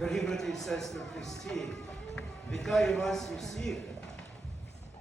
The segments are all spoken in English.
Дорогі брати і сестри в Христі, вітаю вас усіх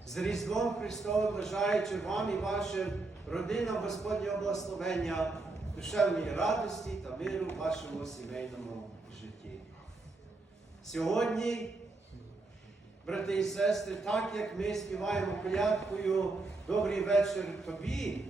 з Різдвом Христовим, бажаючи вам і вашим родинам Господнього благословення, душевної радості та миру в вашому сімейному житті. Сьогодні, брати і сестри, так як ми співаємо колядкою Добрий вечір тобі,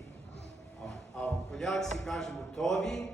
а- в колядці кажемо тобі,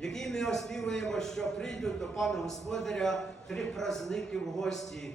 в якій ми оспівуємо, що прийдуть до пана господаря три праздники в гості.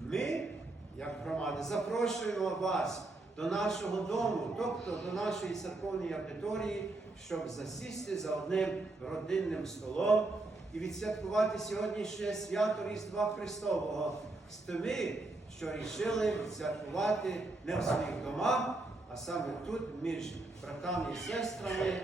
Ми, як громада, запрошуємо вас до нашого дому, тобто до нашої церковної аудиторії, щоб засісти за одним родинним столом і відсвяткувати сьогоднішнє свято Різдва Христового з тими, що рішили відсвяткувати не в своїх домах, а саме тут, між братами і сестрами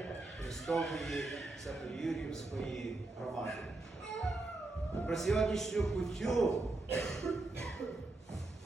Христової Свято-Юрівської громади. Про сьогоднішню кутю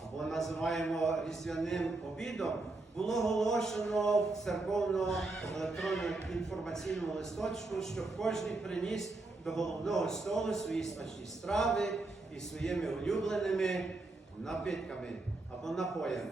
або називаємо різдвяним обідом, було оголошено в церковному електронному інформаційному листочку, що кожен приніс до головного столу свої смачні страви і своїми улюбленими напитками або напоями.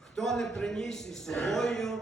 Хто не приніс із собою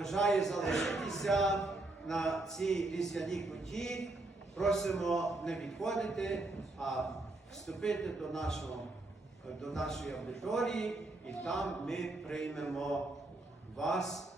бажає залишитися на цій різдвяній куті, просимо не відходити, а вступити до, нашого, до нашої аудиторії, і там ми приймемо вас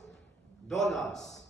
до нас.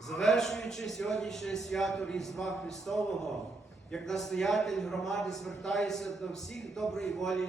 Завершуючи сьогоднішнє свято Різдва Христового, як настоятель громади звертаюся до всіх доброї волі,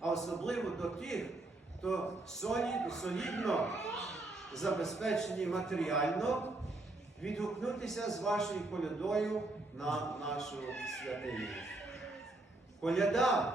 а особливо до тих, хто солід, солідно забезпечені матеріально, відгукнутися з вашою колядою на нашу святиню. Коляда,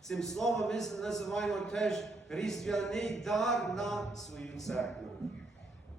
цим словом ми називаємо теж різдвяний дар на свою церкву.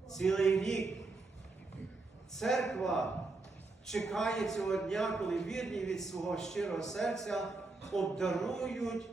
Цілий рік церква чекає цього дня, коли вірні від свого щирого серця обдарують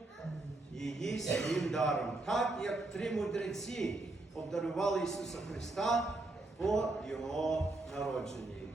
її своїм даром, так як три мудреці обдарували Ісуса Христа по Його народженні.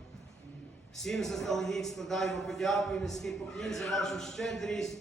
Всім заздалегідь складаємо подяку і низький поклін за вашу щедрість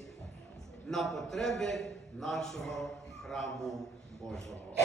на потреби нашого храму Божого.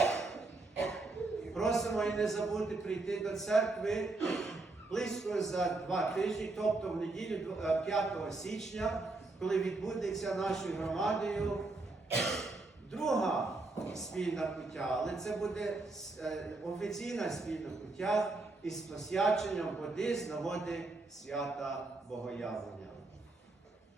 Просимо і не забудьте прийти до церкви близько за два тижні, тобто в неділю е, 5 січня, коли відбудеться нашою громадою друга спільна пуття, але це буде е, офіційна спільна пуття із посвяченням води з нагоди свята Богоявлення.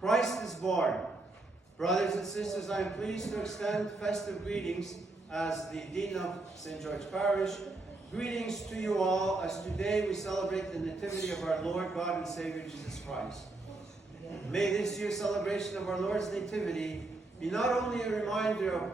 Christ is born. Brothers and sisters, I am pleased to extend festive greetings as the Dean of St. George Parish. Greetings to you all as today we celebrate the Nativity of our Lord God and Savior Jesus Christ. May this year's celebration of our Lord's Nativity be not only a reminder of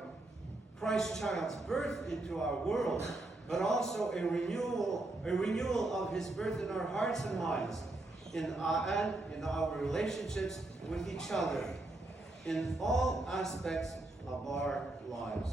Christ's child's birth into our world, but also a renewal, a renewal of his birth in our hearts and minds, in our, and in our relationships with each other, in all aspects of our lives.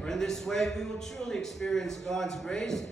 For in this way, we will truly experience God's grace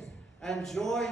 and joy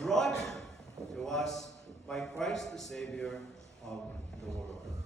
brought to us by Christ the Savior of the world.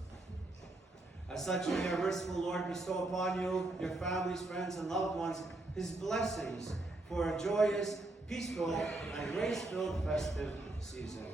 As such, may our merciful Lord bestow upon you, your families, friends, and loved ones his blessings for a joyous, peaceful, and grace-filled festive season.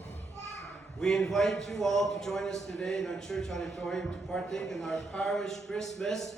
We invite you all to join us today in our church auditorium to partake in our parish Christmas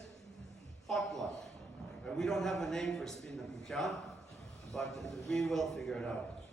potluck. We don't have a name for Spina Pucha, but we will figure it out.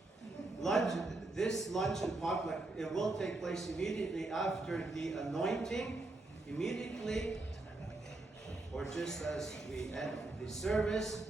Lunch, this lunch and potluck, it will take place immediately after the anointing, immediately, or just as we end the service,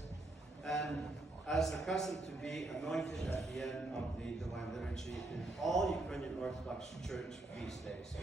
and as accustomed to be anointed at the end of the Divine Liturgy in all Ukrainian Orthodox Church feast days.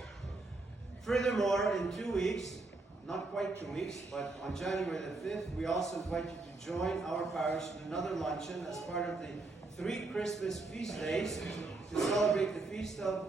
Furthermore, in two weeks, not quite two weeks, but on January the 5th, we also invite you to join our parish in another luncheon as part of the three Christmas feast days to celebrate the feast of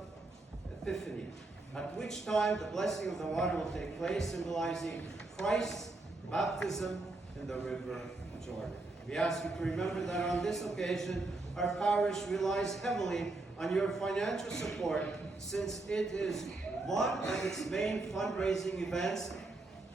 Epiphany, at which time the blessing of the water will take place, symbolizing Christ's baptism in the river Jordan. We ask you to remember that on this occasion, our parish relies heavily on your financial support since it is one of its main fundraising events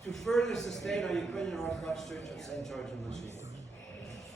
to further sustain our Ukrainian Orthodox Church of St. George in Lachine.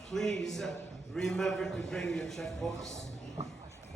Please remember to bring your checkbooks,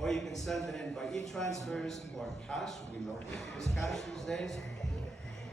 or you can send it in by e-transfers or cash. We know it's cash these days.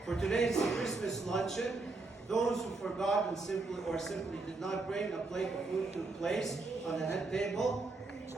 For today's Christmas luncheon, those who forgot and simply or simply did not bring a plate of food to place on the head table,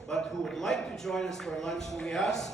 but who would like to join us for luncheon, we ask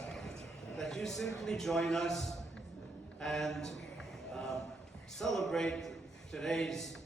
that you simply join us and uh, celebrate today's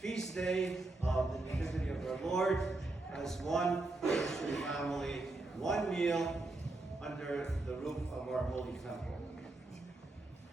feast day of the Nativity of our Lord as one Christian family, one meal under the roof of our holy temple.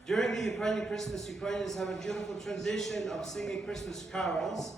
During the Ukrainian Christmas, Ukrainians have a beautiful tradition of singing Christmas carols.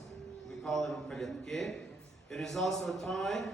We call them kalyatke. It is also a time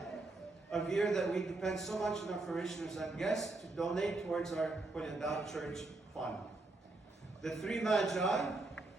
of year that we depend so much on our parishioners and guests to donate towards our Kolyadat Church fund. The three magi,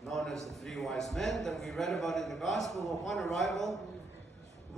known as the three wise men that we read about in the Gospel, upon arrival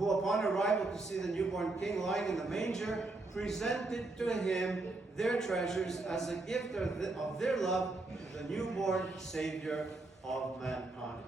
who upon arrival to see the newborn king lying in the manger, presented to him their treasures as a gift of, the- of their love to the newborn Savior of mankind.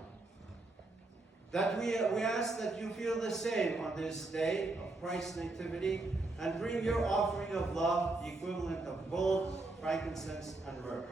That we, we ask that you feel the same on this day of Christ's Nativity and bring your offering of love, the equivalent of gold, frankincense, and myrrh.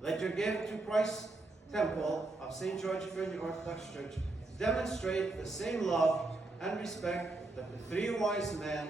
Let your gift to Christ's temple of St. George Ukrainian Orthodox Church demonstrate the same love and respect that the three wise men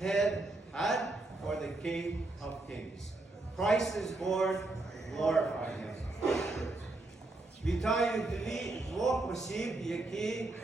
had had for the King of Kings. Christ is born, glorify him. Вітаю двох осіб, які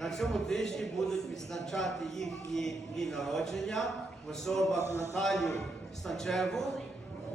на цьому тижні будуть відзначати їхні дні народження в особах Наталію Станчеву.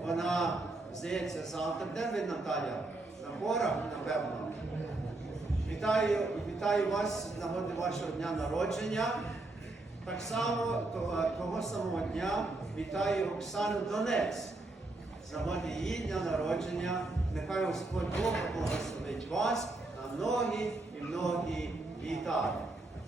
Вона, здається, завтра. Де ви, Наталя? На горах, напевно. Вітаю, вітаю вас з нагоди вашого дня народження. Так само того, того самого дня вітаю Оксану Донець з нагоди її дня народження. Нехай Господь Бог благословить вас на многі і многі літа.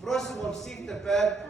Просимо всіх тепер